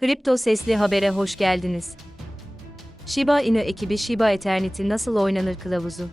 Kripto Sesli Haber'e hoş geldiniz. Shiba Inu ekibi Shiba Eternity nasıl oynanır kılavuzu.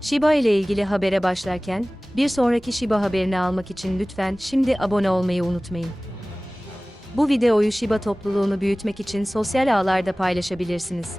Shiba ile ilgili habere başlarken, bir sonraki Shiba haberini almak için lütfen şimdi abone olmayı unutmayın. Bu videoyu Shiba topluluğunu büyütmek için sosyal ağlarda paylaşabilirsiniz.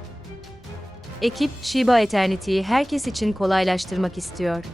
Ekip, Shiba Eternity'yi herkes için kolaylaştırmak istiyor.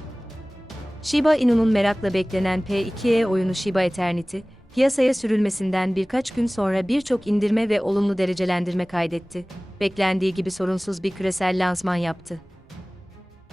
Shiba Inu'nun merakla beklenen P2E oyunu Shiba Eternity, piyasaya sürülmesinden birkaç gün sonra birçok indirme ve olumlu derecelendirme kaydetti. Beklendiği gibi sorunsuz bir küresel lansman yaptı.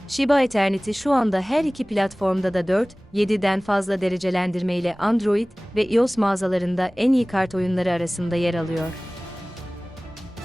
Shiba Eternity şu anda her iki platformda da 4, 7'den fazla derecelendirme ile Android ve iOS mağazalarında en iyi kart oyunları arasında yer alıyor.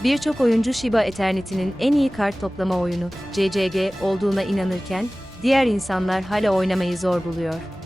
Birçok oyuncu Shiba Eternity'nin en iyi kart toplama oyunu, CCG, olduğuna inanırken, diğer insanlar hala oynamayı zor buluyor.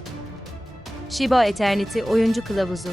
Shiba Eternity oyuncu kılavuzu.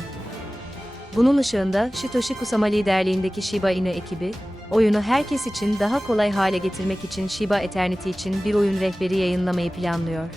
Bunun ışığında Shitoshi Kusama liderliğindeki Shiba Inu ekibi, oyunu herkes için daha kolay hale getirmek için Shiba Eternity için bir oyun rehberi yayınlamayı planlıyor.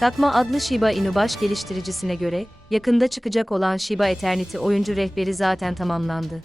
Takma adlı Shiba Inu baş geliştiricisine göre, yakında çıkacak olan Shiba Eternity oyuncu rehberi zaten tamamlandı.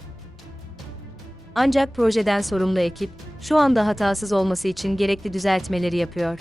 Ancak projeden sorumlu ekip, şu anda hatasız olması için gerekli düzeltmeleri yapıyor.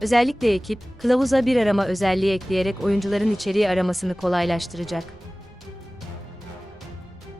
Özellikle ekip, kılavuza bir arama özelliği ekleyerek oyuncuların içeriği aramasını kolaylaştıracak.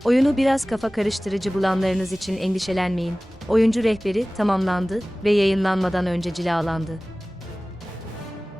Oyunu biraz kafa karıştırıcı bulanlarınız için endişelenmeyin. Oyuncu rehberi tamamlandı ve yayınlanmadan önce cilalandı.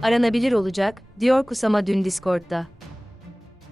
Aranabilir olacak, diyor Kusama dün Discord'da.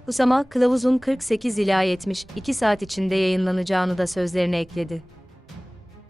Kusama, kılavuzun 48 ila 72 saat içinde yayınlanacağını da sözlerine ekledi.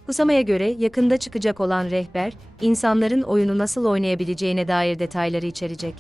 Kusama'ya göre yakında çıkacak olan rehber, insanların oyunu nasıl oynayabileceğine dair detayları içerecek.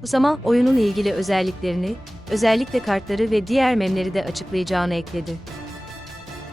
Kusama, oyunun ilgili özelliklerini, özellikle kartları ve diğer memleri de açıklayacağını ekledi.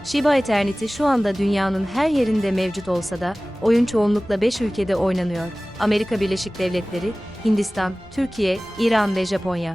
Shiba Eternity şu anda dünyanın her yerinde mevcut olsa da, oyun çoğunlukla 5 ülkede oynanıyor. Amerika Birleşik Devletleri, Hindistan, Türkiye, İran ve Japonya.